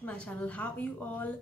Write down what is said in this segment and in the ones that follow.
to my channel. How are you all?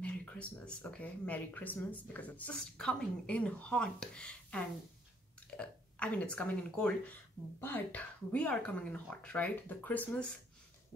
Merry christmas. Okay merry christmas because it's just coming in hot and uh, i mean it's coming in cold but we are coming in hot right? The christmas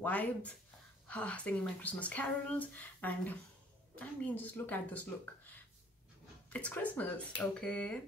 vibes singing my christmas carols and i mean just look at this look. It's christmas okay?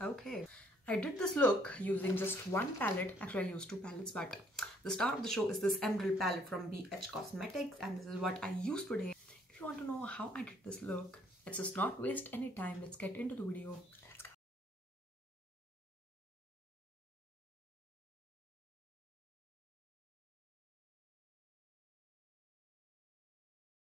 Okay I did this look using just one palette. Actually, I used two palettes, but the star of the show is this Emerald palette from BH Cosmetics and this is what I used today. If you want to know how I did this look, let's just not waste any time. Let's get into the video. Let's go.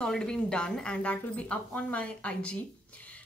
already been done and that will be up on my IG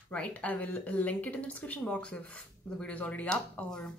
right I will link it in the description box if the video is already up or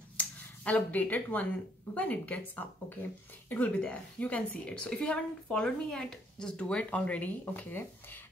I'll update it when when it gets up okay? It will be there. You can see it. So if you haven't followed me yet just do it already okay?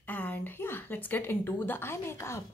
And yeah let's get into the eye makeup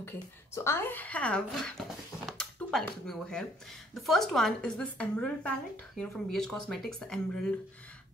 okay? So I have two palettes with me over here. The first one is this emerald palette you know from BH Cosmetics the emerald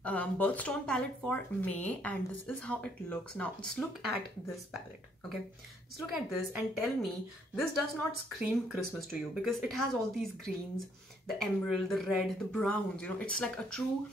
um, birthstone palette for May and this is how it looks. Now just look at this palette okay? Just look at this and tell me this does not scream Christmas to you because it has all these greens the emerald the red the browns you know? It's like a true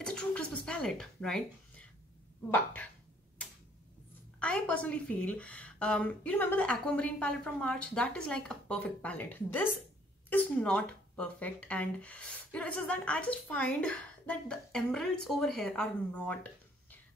it's a true Christmas palette right? But I personally feel um, you remember the aquamarine palette from March? That is like a perfect palette. This is not perfect. And you know it's just that I just find that the emeralds over here are not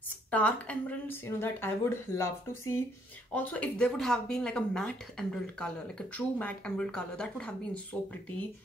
stark emeralds you know that I would love to see. Also if there would have been like a matte emerald color like a true matte emerald color that would have been so pretty.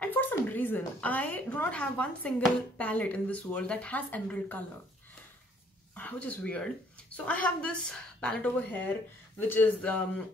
And for some reason I do not have one single palette in this world that has emerald color. Which is weird. So I have this palette over here which is um,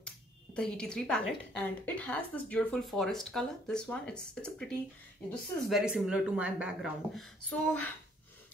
the Heaty 3 palette and it has this beautiful forest color this one it's it's a pretty this is very similar to my background so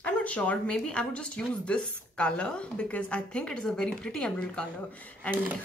I'm not sure. Maybe I would just use this color because I think it is a very pretty emerald color. And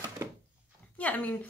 yeah, I mean,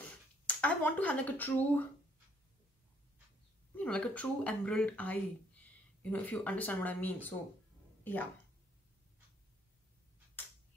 I want to have like a true, you know, like a true emerald eye. You know, if you understand what I mean. So yeah.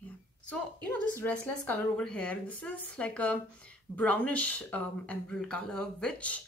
Yeah. So, you know, this restless color over here, this is like a brownish um, emerald color, which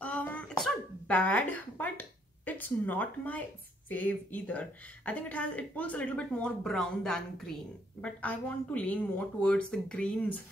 um, it's not bad, but it's not my fave either. I think it has, it pulls a little bit more brown than green, but I want to lean more towards the greens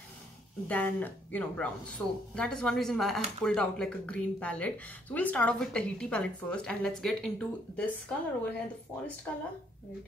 than you know brown. So that is one reason why i have pulled out like a green palette. So we'll start off with tahiti palette first and let's get into this color over here the forest color. Right.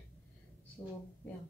So yeah.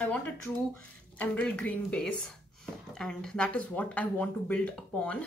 I want a true emerald green base and that is what i want to build upon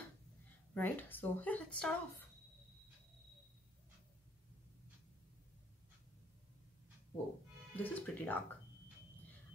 right so yeah let's start off Whoa, this is pretty dark.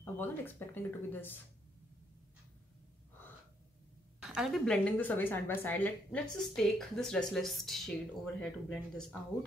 I wasn't expecting it to be this. I'll be blending this away side by side. Let, let's just take this Restless shade over here to blend this out.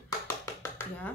Yeah.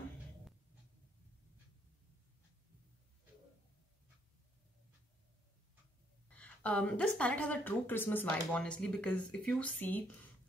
Um, this palette has a true Christmas vibe honestly because if you see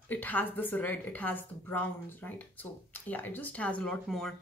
it has this red, it has the browns, right? So yeah, it just has a lot more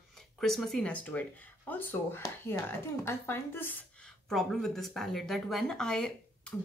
Christmassiness to it. Also yeah i think i find this problem with this palette that when i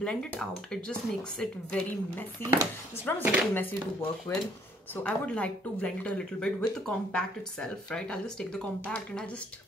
blend it out it just makes it very messy. This brown is very messy to work with so i would like to blend it a little bit with the compact itself right? I'll just take the compact and i just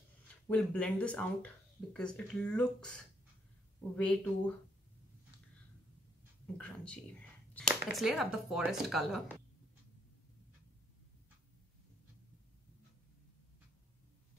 will blend this out because it looks way too grungy let's layer up the forest color.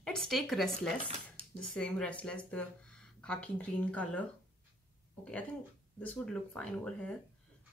Let's take restless the same restless the khaki green color. Okay i think this would look fine over here.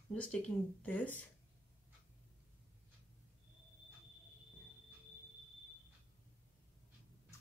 I'm just taking this.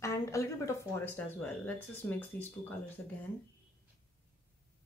And a little bit of forest as well. Let's just mix these two colors again.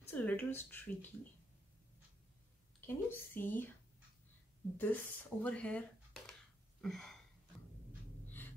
It's a little streaky can you see this over here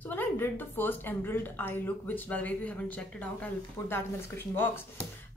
so when I did the first emerald eye look, which by the way, if you haven't checked it out, I'll put that in the description box.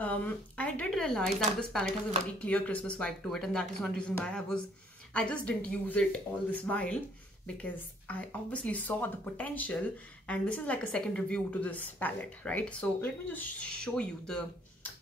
Um, I did realize that this palette has a very clear Christmas vibe to it. And that is one reason why I was, I just didn't use it all this while. because I obviously saw the potential and this is like a second review to this palette, right? So let me just show you the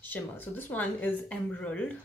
shimmer. So this one is emerald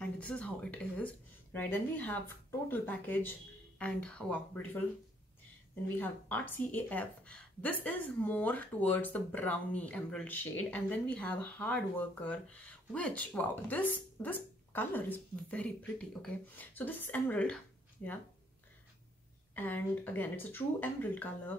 and this is how it is, right? Then we have total package and wow, beautiful. Then we have artsy AF. This is more towards the brownie emerald shade and then we have hard worker which wow this this color is very pretty okay so this is emerald yeah and again it's a true emerald color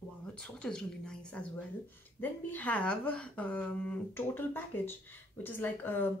wow it swatches really nice as well then we have um, total package which is like a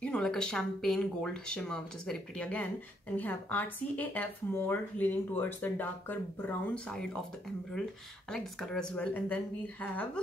you know like a champagne gold shimmer which is very pretty again. Then we have artsy af more leaning towards the darker brown side of the emerald. I like this color as well. And then we have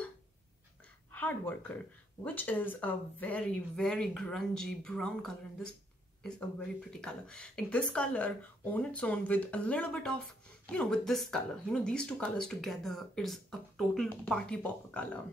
hard worker which is a very very grungy brown color. And this is a very pretty color. Like this color on its own with a little bit of you know with this color you know these two colors together is a total party popper color.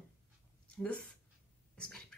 This is very pretty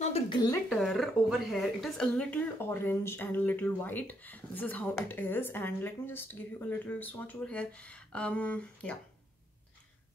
now the glitter over here it is a little orange and a little white. This is how it is. And let me just give you a little swatch over here. Um yeah.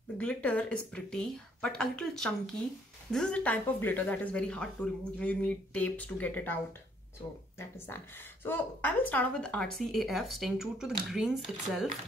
The glitter is pretty but a little chunky. This is a type of glitter that is very hard to remove. You know you need tapes to get it out. So that is that. So i will start off with artsy af staying true to the greens itself.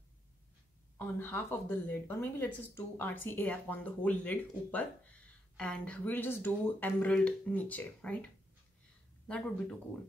On half of the lid or maybe let's just do artsy af on the whole lid upar and we'll just do emerald niche right? That would be too cool.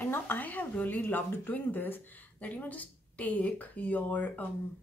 And now i have really loved doing this that you know just take your um,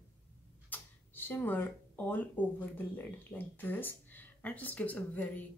shimmer all over the lid like this and it just gives a very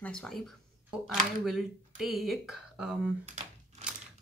nice vibe. So I will take um,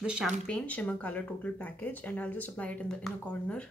the champagne shimmer color total package and I'll just apply it in the inner corner.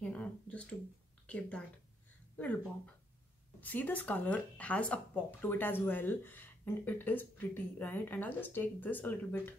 You know just to give that little pop. See this color has a pop to it as well and it is pretty right? And I'll just take this a little bit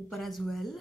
upper as well.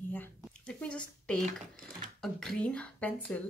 Yeah. Let me just take a green pencil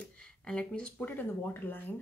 and let me just put it in the waterline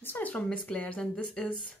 this one is from miss claire's and this is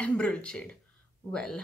emerald shade. Well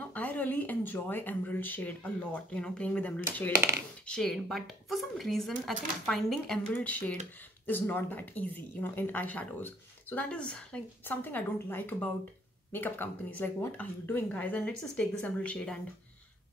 now i really enjoy emerald shade a lot you know playing with emerald shade shade. But for some reason i think finding emerald shade is not that easy you know in eyeshadows. So that is like something i don't like about makeup companies. Like what are you doing guys? And let's just take this emerald shade and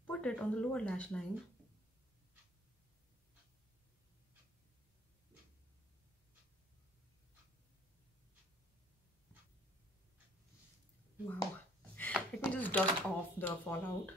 put it on the lower lash line wow. Let me just dust off the fallout.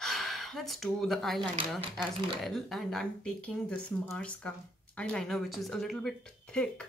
Let's do the eyeliner as well and I'm taking this Marska eyeliner which is a little bit thick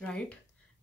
right?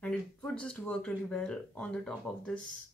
And it would just work really well on the top of this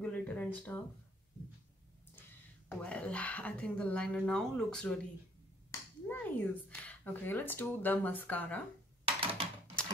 glitter and stuff. Well I think the liner now looks really nice. Okay let's do the mascara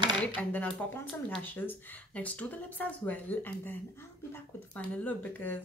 right and then I'll pop on some lashes. Let's do the lips as well and then I'll be back with the final look because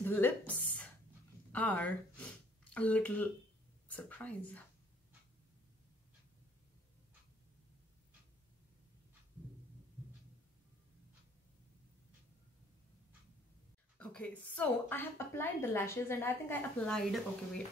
the lips are a little surprise. Okay, so I have applied the lashes and I think I applied, okay wait,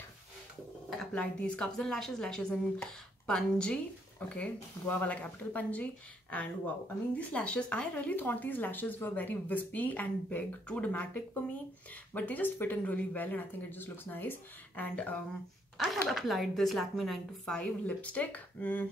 I applied these cups and lashes, lashes in Punji okay guava capital punji and wow. I mean these lashes i really thought these lashes were very wispy and big too dramatic for me but they just fit in really well and i think it just looks nice. And um i have applied this lakme 9 to 5 lipstick mm,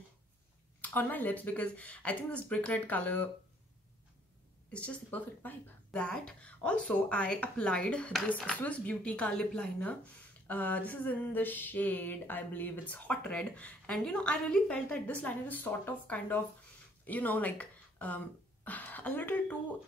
on my lips because i think this brick red color is just the perfect vibe. That also i applied this swiss beauty car lip liner uh, this is in the shade, I believe it's hot red. And you know, I really felt that this liner is sort of kind of, you know, like um, a little too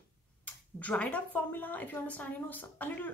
dried up formula, if you understand, you know, a little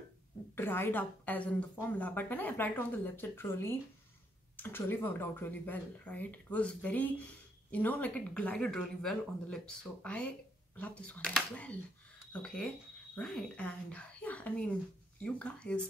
dried up as in the formula. But when I applied it on the lips, it really, it really worked out really well, right? It was very, you know, like it glided really well on the lips. So I love this one as well. Okay, right and yeah i mean you guys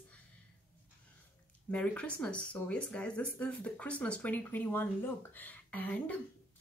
merry christmas. So yes guys this is the christmas 2021 look. And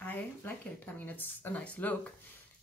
i like it. I mean it's a nice look.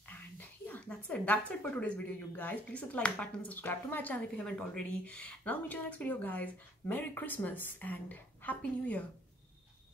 And yeah that's it. That's it for today's video you guys. Please hit the like button subscribe to my channel if you haven't already. And i'll meet you in the next video guys. Merry christmas and happy new year.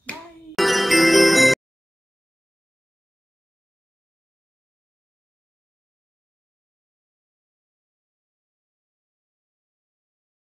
Bye